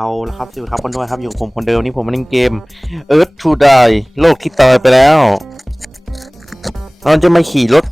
เอาละครับสวัสดีครับคนด้วยครับอยู่กับผมคนเดิมนี่ผมมาเล่นเกม Earth to Die โลกที่ตายไปแล้ว เราจะมาขี่รถ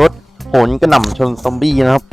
รถโหนกระหน่ำชนซอมบี้นะครับ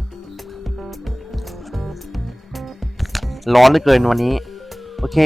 ร้อนเหลือเกินวันนี้ โอเค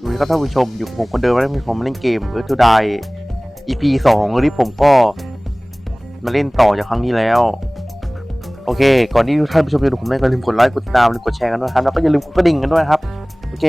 ดูครับท่านผู้ชมอยู่กับผมคนเดิมแล้วผมมาเล่นเกม Earth to Die EP สองที่ผมก็มาเล่นต่อจากครั้งที่แล้ว โอเค ก่อนที่ท่านผู้ชมจะดูผมได้ก็อย่าลืมกดไลค์กดติดตามกดแชร์กันด้วยครับแล้วก็อย่าลืมกดกระดิ่งกันด้วยครับโอเค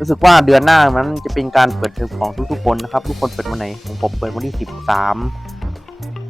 รู้สึกว่าเดือนหน้ามันจะเป็นการเปิดเทอมของทุกๆคนนะครับทุกคนเปิดวันไหนของผมเปิดวันที่สิบสาม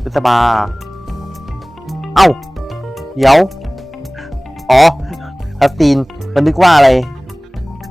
พฤษภาเอ้าเดี๋ยวอ๋อคัสตีนก็นึกว่าอะไร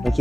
โอเค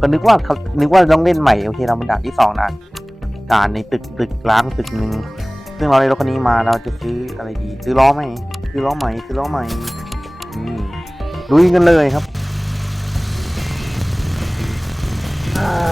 ก็นึกว่าเขานึกว่าต้องเล่นใหม่โอเคเรามาด่านที่สองนะด่านในตึกตึกล้างตึกหนึ่งซึ่งเราได้รถคันนี้มาเราจะซื้ออะไรดี ซื้อล้อไหม ซื้อล้อใหม่ซื้อล้อใหม่อืมลุยกันเลยครับ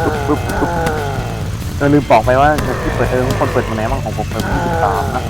ปุ๊บปุ๊บปุ๊บเราลืมบอกไปว่าที่เปิดเทอมทุกคนเปิดวันไหนบ้างของผมเปิดวันที่สิบสามนะ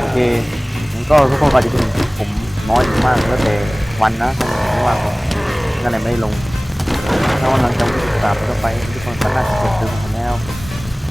โอเคงั้นก็ทุกคนอาจจะเป็นผมน้อยหรือมากแล้วแต่วันนะเพราะว่าผมนั่นแหละไม่ได้ลงถ้าวันหลังจากวันที่สิบสามก็ไปทุกคนก็น่าจะเปิดเทอมกันแล้ว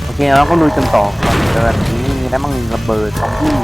โอเคเราก็ลุยกันต่อก่อนเดินนี้มีอะไรบ้างระเบิดซอมบี้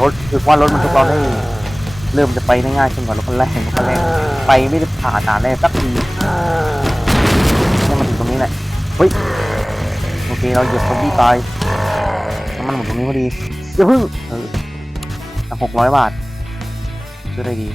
รถคือว่ารถมันทุกเราได้เริ่มจะไปได้ง่ายขึ้นกว่ารถคันแรกรถคันแรกไปไม่ได้ผ่านด่านแรกสักทีเนี่ยมาถึงตรงนี้แหละเฮ้ยโอเคเราเหยียบซอมบี้ตายน้ำมันหมดตรงนี้พอดีอย่าเพิ่งเออตั้งหกร้อยบาทซื้อได้ดี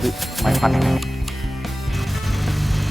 ซื้อใบพัด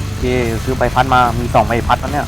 โอเคซื้อใบพัดมามีสองใบพัดแล้วเนี่ย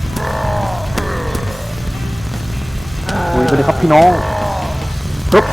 คุยไปเลยครับพี่น้องปึ๊บ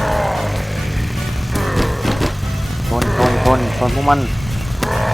ชนชนพวกมัน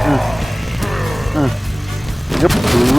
อืมอืมยึบถือ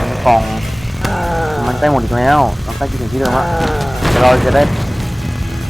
มันกล่อง มันใกล้หมดอีกแล้วต้องใกล้จะถึงที่เดิมแล้วเดี๋ยวเราจะได้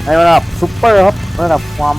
ให้ระดับซุปเปอร์ครับระดับความ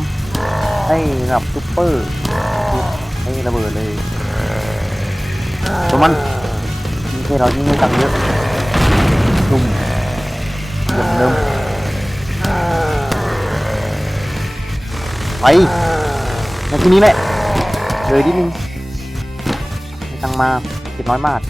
ให้ระดับซุปเปอร์ให้ระเบิดเลยตัวมันนี่แค่เรายิ่งไม่ตังเยอะตุ้มเหมือนเดิมไป ในที่นี้แหละเลยนิดนึงให้ตังมาเจ็ดร้อยบาท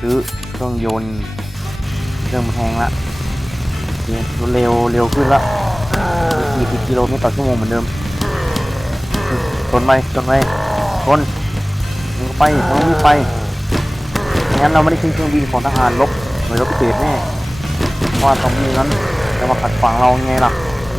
ซื้อเครื่องยนต์เครื่องมันแพงละเร็วเร็วขึ้นละสี่สิบกิโลเมตรต่อชั่วโมงเหมือนเดิมชนไปชนไปชนมึงไปมึงไม่ไปไม่งั้นเราไม่ได้ขึ้นเครื่องบินของทหารลบหน่วยรบพิเศษแน่ว่าซอมบี้นั้นจะมาขัดขวางเราไงล่ะ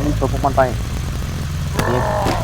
นี่ตัวพวกมันไปเอืม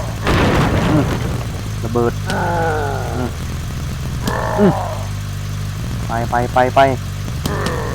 ระเบิดอืมอืมไปไปไปไป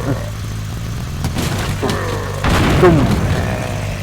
อืมตุ่มตุ่ม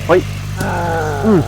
เฮ้ยอืม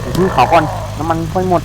เดี๋ยวพึ่งเขาก่อนน้ำมันค่อยหมด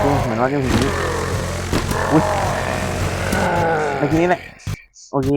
โอเคเหมือนว่าจะถึงนี้อุ้ยไปทีนี้แหละโอเค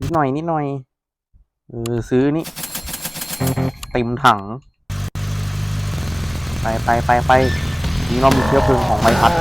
นิดหน่อยนิดหน่อยเออซื้อนี่เต็มถัง ไปไปไปไปนี่เรามีเชื้อเพลิงของใบพัด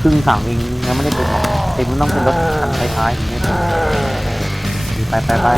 ครึ่งถังเองยังไม่ได้เต็มหรอกเต็มมันต้องเป็นรถคันท้ายๆอย่างนี้ไปไปไป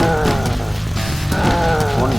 คน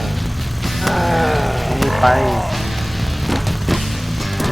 ต้องรีบไป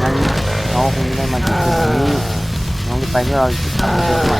งั้นเขาคงไม่ได้มาถึงจุดนี้น้องรีบไปเพื่อเราจะทำเรื่องใหม่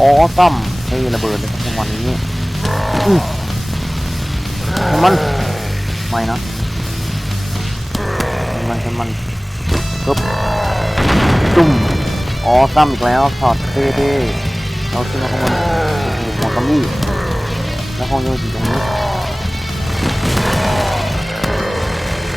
อ๋อซ้ำให้ระเบิดเลยครับจังหวะนี้อือให้มันไม่นะให้ มันให้มันปึ๊บจุ่มอ๋อซ้ำอีกแล้วถอดเท่ๆเราขึ้นมาข้างบนหัวกัมมี่แล้วห้องโยนอยู่ตรงนี้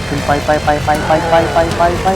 ขึ้นไปไปไปไปไปไปไปไปไป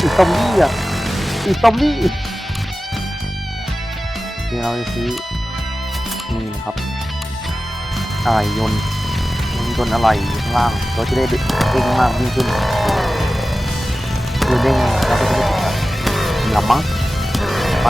อีกซอมบี้อะอีกซอมบี้ที่เราจะซื้อนี่นะครับอะไรยนต์ยนต์อะไรข้างล่างเราจะได้เด้งมากยิ่งขึ้น คือเด้งเราก็จะได้ติดกับหลับมั้งไป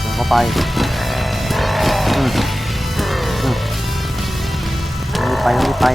เดินเข้าไปอืมอืมนี่ไปนี่ไป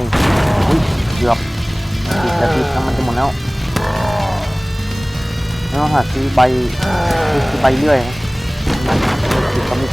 อุ้ยเกือบติดแล้วติดน้ำมันจะหมดแล้วแล้วหาซื้อใบซื้อใบเลื่อยนะมันคือก็ไม่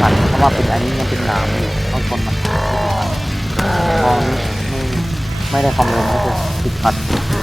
ผ่านเพราะว่าเป็นอันนี้ยังเป็นหนามอยู่ต้องทนมัน พอนไม่ไม่ได้ความเร็วมันก็จะติดขัด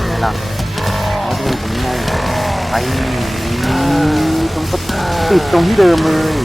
ไงล่ะมันก็จะเป็นผมไงไปตรงก็ติดตรงที่เดิมเลย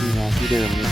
นี่ไงที่เดิมนี่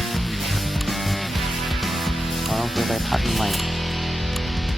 เราต้องซื้อไปพัดใหม่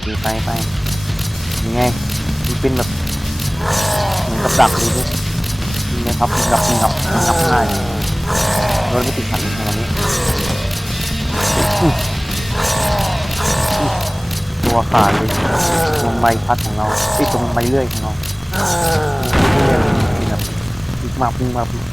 ซื้อไปไปนี่ไงมันเป็นแบบเหมือนกับดักเลยด้วยนี่นะครับดักนี่ครับมันดักง่ายรถไม่ติดขัดในตรงนี้ ตัวขาดเลยตรงใบพัดของเราไอ้ยตรงใบเลื่อยของเราเลื่อยเลยแบบพิกมาพิกมาพิก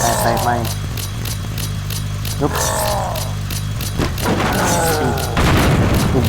ไปไปไปยุบตุ่ม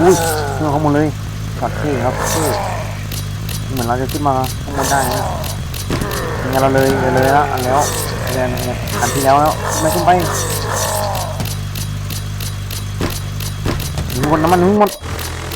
อุ้ยขึ้นมาข้างบนเลยช็อตเท่ครับเท่เหมือนเราจะขึ้นมาข้างบนได้นะยังไงเราเลยเลยเลยแล้วอันแล้วเรียนอันที่แล้วแล้วไม่ขึ้นไป หมดน้ำมันหมด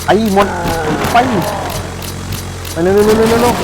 ไอ้หมดไปไปเร็วเร็วเร็วเร็วเร็ว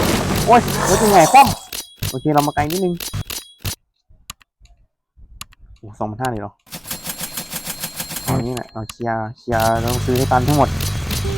โอ้ยรถยังไงคว่ำโอเคเรามาไกลนิดนึงโอ้สองพันห้าเลยเหรอเอานี้แหละเอาเชียร์เชียร์เราต้องซื้อให้ตันทั้งหมด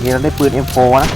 เดี๋ยวเราได้ปืน M4 นะ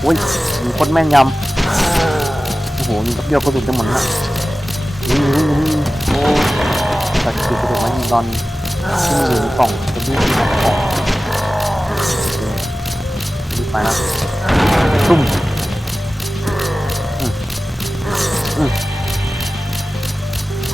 โอ้ยมีคนแม่นยำโอ้โหมีกับเดียวกระสุนจะหมดละนี่นี่นี่โอ้ตัดคือกระสุนไว้ยิงตอนที่มันอยู่ในกล่องจะดูที่ในกล่อง ไปนะตุ้มอืมอืม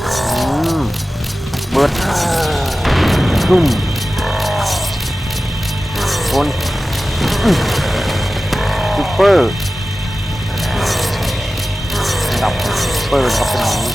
อืมเบิร์ดตุ้มโอนอืมซุปเปอร์ดับซุปเปอร์ครับเป็นอย่างนี้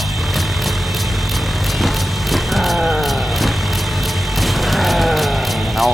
เอา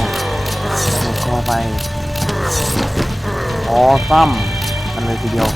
เข้าไป อ๋อซ้ำมันเลยทีเดียว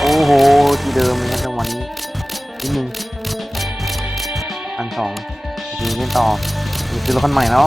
โอ้โห ที่เดิมเลยนะจังหวะนี้นิดนึงอันสองทีเล่นต่อมีซื้อรถคันใหม่แล้ว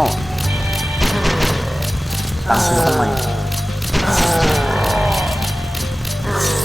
ตังค์ซื้อรถคันใหม่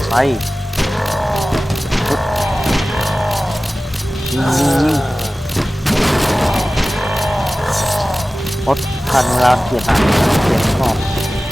ไปยิงยิงยิง คันเวลาเปลี่ยนหางเปลี่ยนรอบ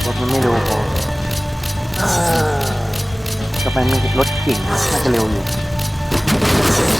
รถมันไม่เร็วพอก็ไปม่รถเก่งน่าจะเร็วอยู่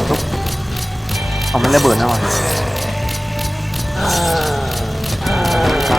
ปุ๊บเอาไม่ระเบิดนะวะไป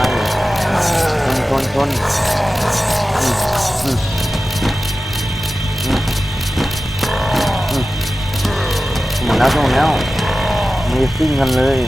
ชนชนชนหมดแล้วหมดแล้วมีซิ่งกันเลย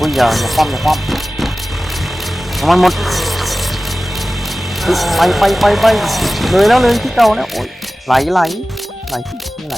อุ้ยอย่าอย่าคว่ำอย่าคว่ำน้ำมันหมดไปไปไปไปเลยแล้วเลยที่เก่าแล้วโอ้ยไหลไหลไหลไม่ไหล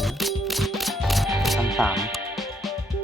พันสาม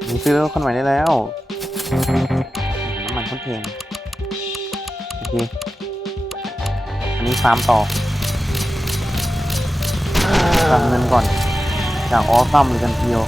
มีซื้อรถคันใหม่ได้แล้วน้ำมันค่อนแพงโอเคอันนี้ฟาร์มต่อทำเงินก่อน จากออซัมหรือกันเทียว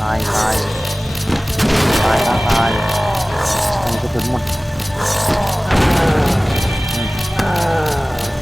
ตายตายตายตายตายอันนี้ก็ถึงหมด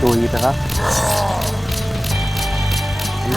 ตุยไปครับ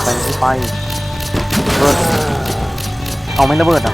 ไปไปเบิดเอาไม่ระเบิดอะ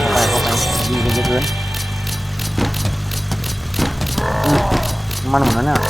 เข้าไปเข้าไปยิงกันเยอะเกินอื มันหมดแล้วเนี่ย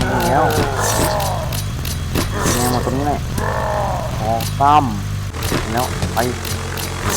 มันแล้วแงมดตรงนี้แหละออกซ้ำแล้วไป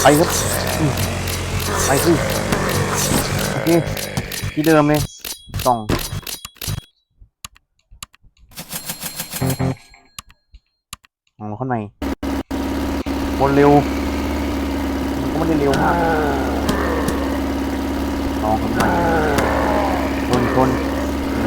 ไปครับไปสิโอเคที่เดิมเลยสองของข้างในคนเร็วมันก็ไม่ได้เร็วมาก ลองกันใหม่ชนชน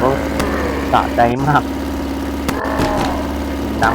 รถสะใจมากดัง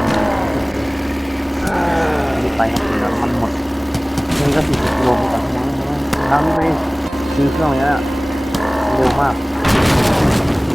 รีบไปครับมันหมดนี่ก็สี่สิบกิโลเมตรต่อชั่วโมงทางนี้ไปซื้อเครื่องเลยนะเร็วมาก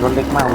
รถเล็กมาก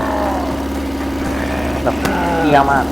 แบบเตี้ยมาก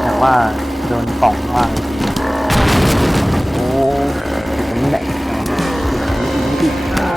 แต่ว่าโดนป่องข้างล่างเลย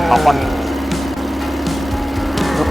เอาก่อนลุก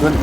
ขึ้น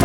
ไป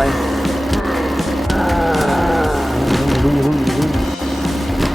รุ่งรุ่งรุ่ง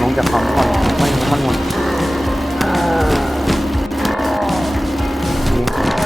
ลงจากฝั่งก่อนไม่มันหมดดี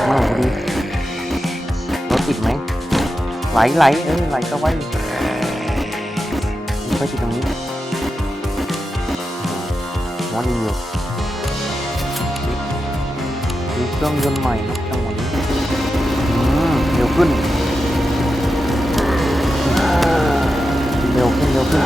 มากดีรถติดไหมไหลไหลเออไหลก็ไว้ มอนี่อยู่มีเครื่องยนต์ใหม่นะจังหวะนี้อืมเร็วขึ้นเร็วขึ้นเร็วขึ้น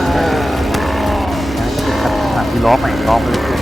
ยังจะขัดขัดที่ล้อใหม่ล้อไปเลย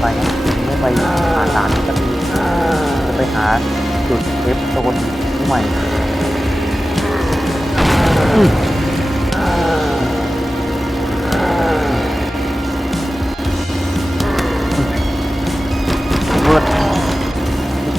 ไปไม่ไปหาด่านนี้สักทีจะไปหาจุดเอฟโซนใหม่ เบิด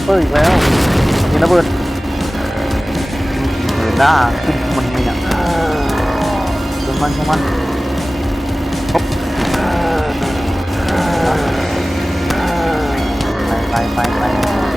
เปอร์อีกแล้วมีระเบิดเหินหน้าขึ้นมันไม่เนี่ยจนมันจนมันปุ๊บไปไปไปไป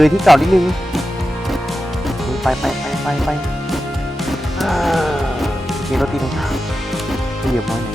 เลยที่เก่านิดนึงไปไปไปไปไปโอเครถตีนที่เหยียบน้อยหน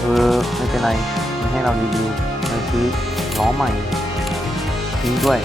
เออไม่เป็นไรมันให้เรารีวิวเราซื้อล้อใหม่ทิ้งด้วย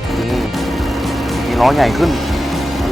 โอเคมีล้อใหญ่ขึ้น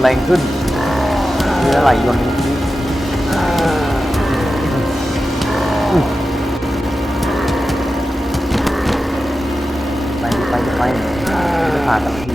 แรงขึ้นมีอะไรยนต์ ไปจะไปจะผ่านสักที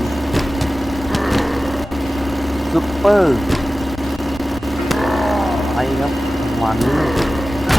ซุปเปอร์ไปครับหวานนี้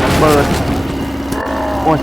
ระเบิดโอ้ย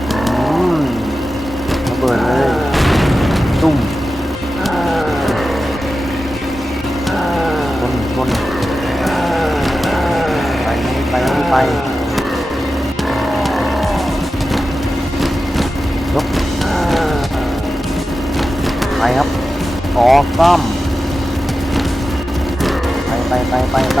ไปไปไปไปไป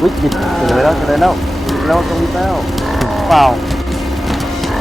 วิจิตเฉลยแล้วเฉลยแล้วหยุดแล้วตรงนี้แล้วถึงเปล่า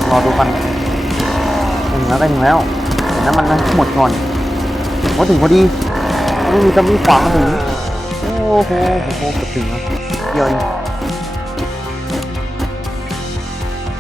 รอดูกันถึงแล้วใกล้ถึงแล้วเดี๋ยวน้ำมันนะหมดก่อนว่าถึงพอดีไม่มีตำมีขวางมาถึงโอ้โหโอ้โหเกือบถึงแล้วเดียวเอง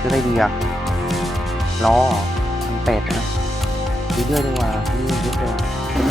จะได้ดีอะล้อมันเป็ดนะดีเรื่อยดีกว่าดีเยอะเลย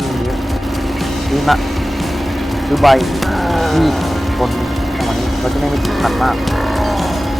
ดีเยอะดีมาก ดูใบที่บนจังหวะนี้เราจะได้ไม่ติดขัดมาก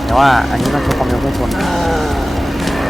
แต่ว่าอันนี้มันใช้ความเร็วเพื่อชน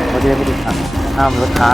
เราจะได้ไม่ติดขัดห้ามรถช้า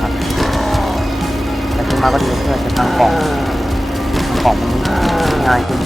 ขัดแต่ขึ้นมาก็ดีเพื่อจะทางกล่องทางกล่องมันง่ายขึ้น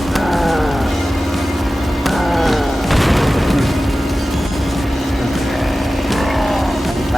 ไป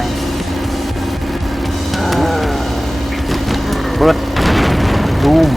เบิดดูม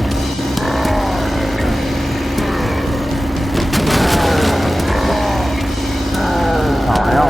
เผาแล้ว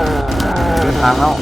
เดินทางแล้ว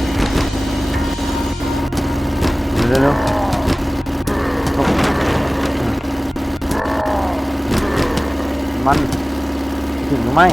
เร็วเร็วๆลงมันถึงหรือ ไม่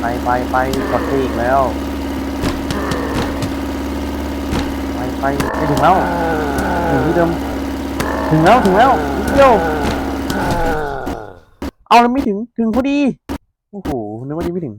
ไปไปไปกดตีอีกแล้ว ไปไปไม่ถึงแล้วถึงที่เดิมถึงแล้วถึงแล้วนิดเดียวเอาแล้วไม่ถึงถึงพอดีโอ้โหนึกว่าจะไม่ถึง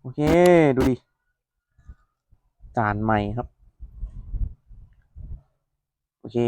โอเค ดูดิจานใหม่ครับ โอเค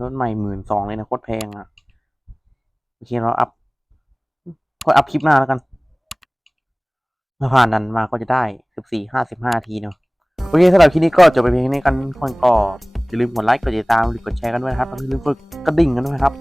รถใหม่หมื่นสองเลยนะโคตรแพงอะ โอเค เราอัพก็อัพคลิปหน้าแล้วกันถ้าผ่านนั้นมาก็จะได้สิบสี่ห้าสิบห้าทีเนาะ โอเคสำหรับคลิปนี้ก็จบไปเพียงนี้กันคนก็อย่าลืมกดไลค์ กดติดตามหรือกดแชร์กันด้วยนะครับแล้วอย่าลืมกดกระดิ่งกันด้วยครับ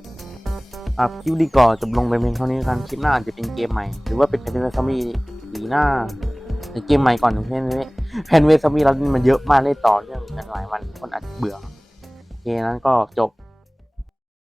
ครับคลิปนี้ก็จบลงไปเพียงเท่านี้กัน คลิปหน้าอาจจะเป็นเกมใหม่ หรือว่าเป็นแพนเวสมีปีหน้า ในเกมใหม่ก่อนเพนเวแพนเวสมีเรามันเยอะมากเล่นต่อเนื่องกันหลายวันคนอาจจะเบื่อโอเคนั้นก็จบ